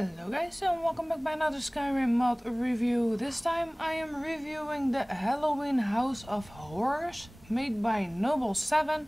Hello guys and welcome back by another Skyrim mod review. This time I am reviewing the Halloween House of Horrors made by Noble 7.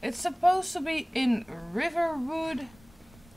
It's supposed to be in Riverwood.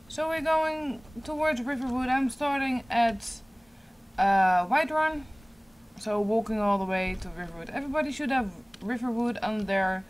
So we're going towards Riverwood. I'm starting at uh, Whiterun. So walking all the way to Riverwood. Everybody should have Riverwood on their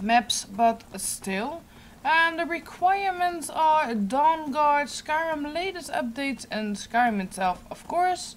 maps but still. And the requirements are Dawnguard, Skyrim latest updates and Skyrim itself, of course.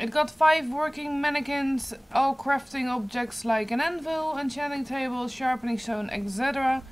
It got 5 working mannequins, all crafting objects like an anvil, enchanting table, sharpening stone, etc.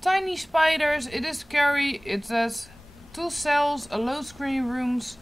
Tiny spiders, it is scary, it says 2 cells, a load screen rooms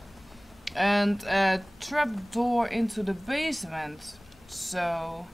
and a trap door into the basement. So,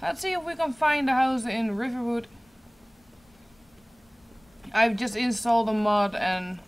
let's see if we can find a house in Riverwood. I've just installed a mod and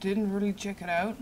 didn't really check it out.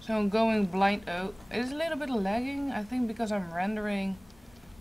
So I'm going blind. Oh, it's a little bit lagging, I think because I'm rendering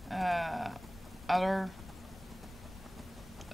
uh, other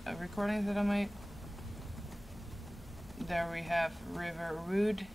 uh, recordings that I made. There we have Riverwood.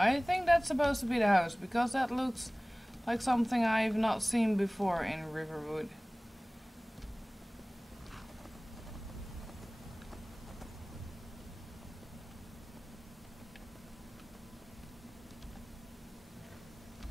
I think that's supposed to be the house because that looks like something I've not seen before in Riverwood.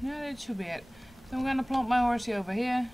Yeah, that should be it. So I'm gonna plump my horsey over here.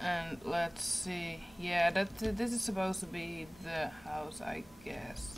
And let's see. Yeah, that this is supposed to be the house, I guess.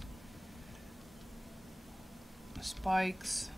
Spikes.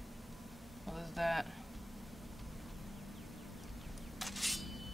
What is that?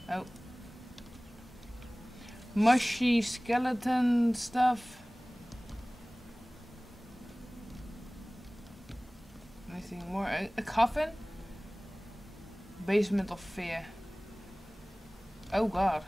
Oh. Mushy skeleton stuff. Anything more? A, a coffin? Basement of fear. Oh god.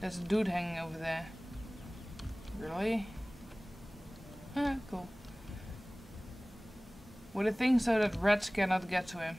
There's a dude hanging over there. Really? Huh, cool. With a thing so that rats cannot get to him.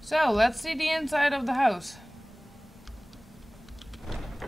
So, let's see the inside of the house.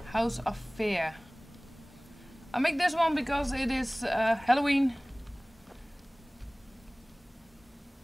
House of Fear. I make this one because it is uh, Halloween.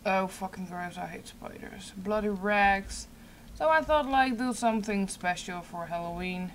Oh, fucking gross, I hate spiders. Bloody rags. So I thought like do something special for Halloween.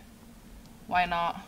Why not?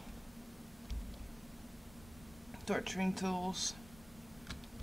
Torturing tools.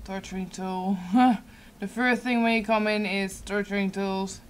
Torturing tool. the first thing when you come in is torturing tools.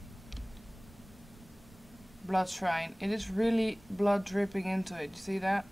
Blood shrine. It is really blood dripping into it. You see that?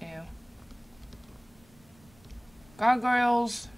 Ew. Gargoyles.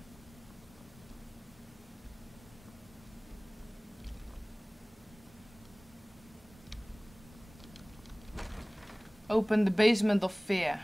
Open the basement of fear.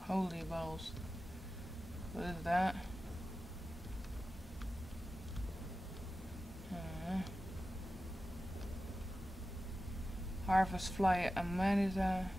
Holy balls. What is that? Uh, harvest fly amanita.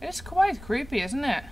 It's quite creepy, isn't it?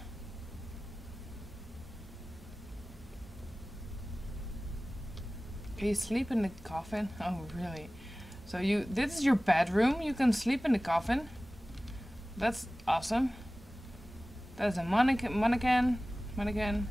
Can you sleep in the coffin? Oh, really? So you, this is your bedroom. You can sleep in the coffin. That's awesome. That's a mannequin, mannequin, mannequin.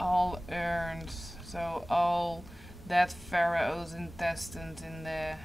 All urns. So all that pharaoh's intestines in there.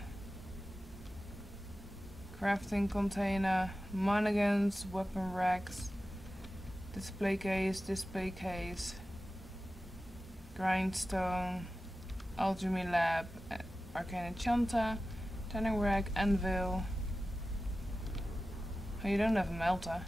Crafting container, mannequins, weapon racks, display case, display case, grindstone, alchemy lab, Arcane Enchanter, Tanning Rack, Anvil. Oh, you don't have a melter.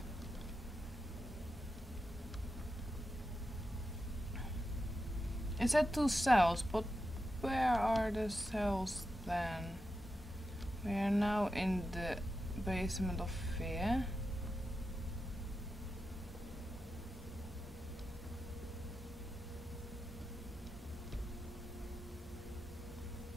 It said two cells, but where are the cells then? We are now in the basement of fear.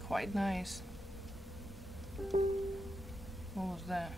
Quite nice. What was that?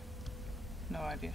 No idea.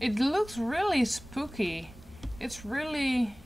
It looks really spooky. It's really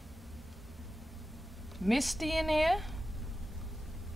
misty in here.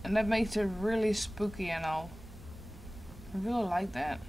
And that makes it really spooky and all. I really like that.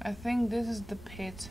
I think this is the pit.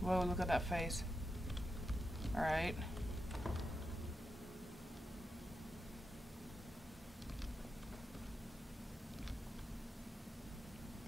Whoa, look at that face. Alright.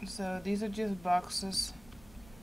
So these are just boxes.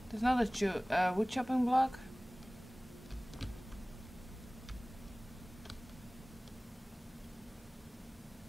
There's not a uh, wood chopping block.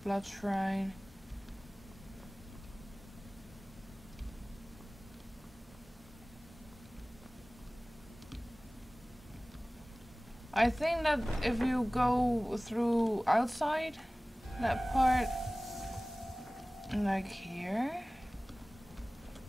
Blood shrine. I think that if you go through outside that part, like here,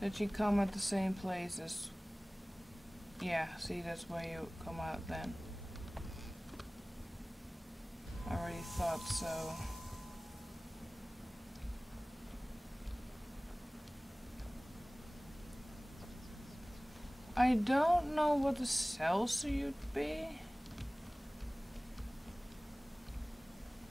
that you come at the same place as, yeah, see that's where you come out then. I already thought so. I don't know what the cells would be.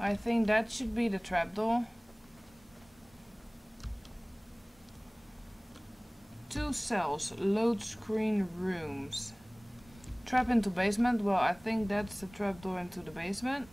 I think that should be the trapdoor. Two cells, load screen rooms. Trap into basement, well I think that's the trapdoor into the basement.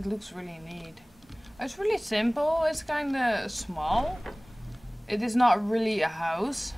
It looks really neat. It's really simple, it's kinda small. It is not really a house.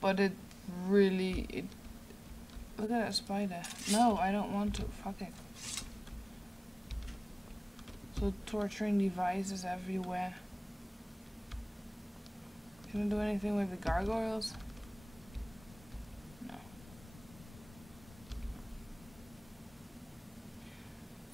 But it really it look at that spider. No I don't want to. Fuck it. So torturing devices everywhere. Can I do anything with the gargoyles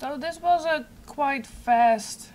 so this was a quite fast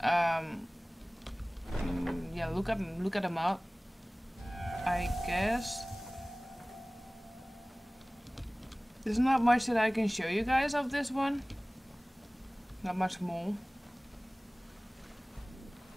um mm, yeah look at look at them up I guess. There's not much that I can show you guys of this one. Not much more.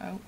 Oh.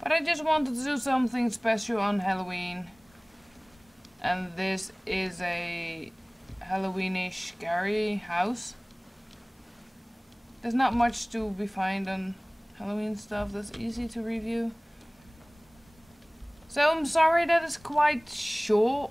But I just wanted to do something special on Halloween. And this is a Halloweenish scary house. There's not much to be found on Halloween stuff that's easy to review. So I'm sorry that it's quite short.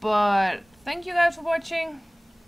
But thank you guys for watching.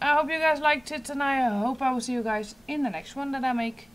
I hope you guys liked it and I hope I will see you guys in the next one that I make.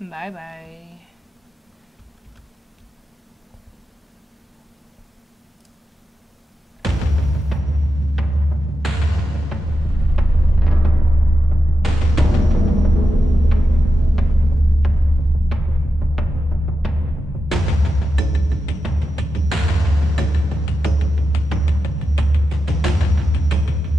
Bye bye.